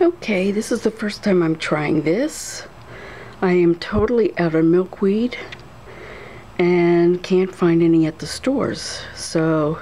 Okay, this is the first time I'm trying this. I am totally out of milkweed and can't find any at the stores. So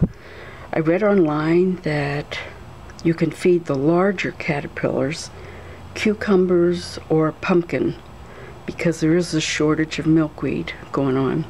I read online that you can feed the larger caterpillars cucumbers or pumpkin because there is a shortage of milkweed going on.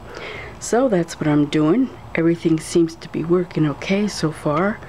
So that's what I'm doing. Everything seems to be working okay so far.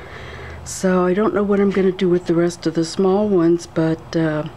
So I don't know what I'm going to do with the rest of the small ones, but uh,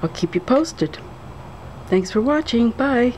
I'll keep you posted. Thanks for watching. Bye.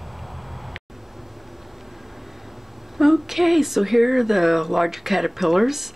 Okay, so here are the larger caterpillars,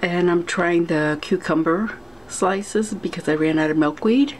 and I'm trying the cucumber slices because I ran out of milkweed,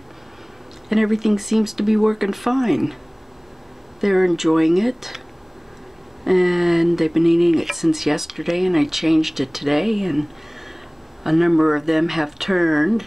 and everything seems to be working fine. They're enjoying it, and they've been eating it since yesterday, and I changed it today, and a number of them have turned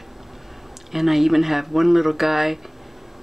and I even have one little guy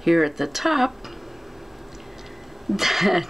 here at the top that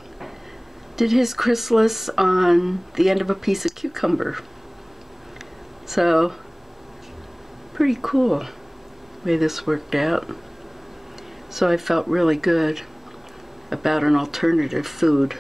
did his chrysalis on the end of a piece of cucumber. So pretty cool way this worked out. So I felt really good about an alternative food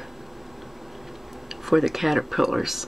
for the caterpillars.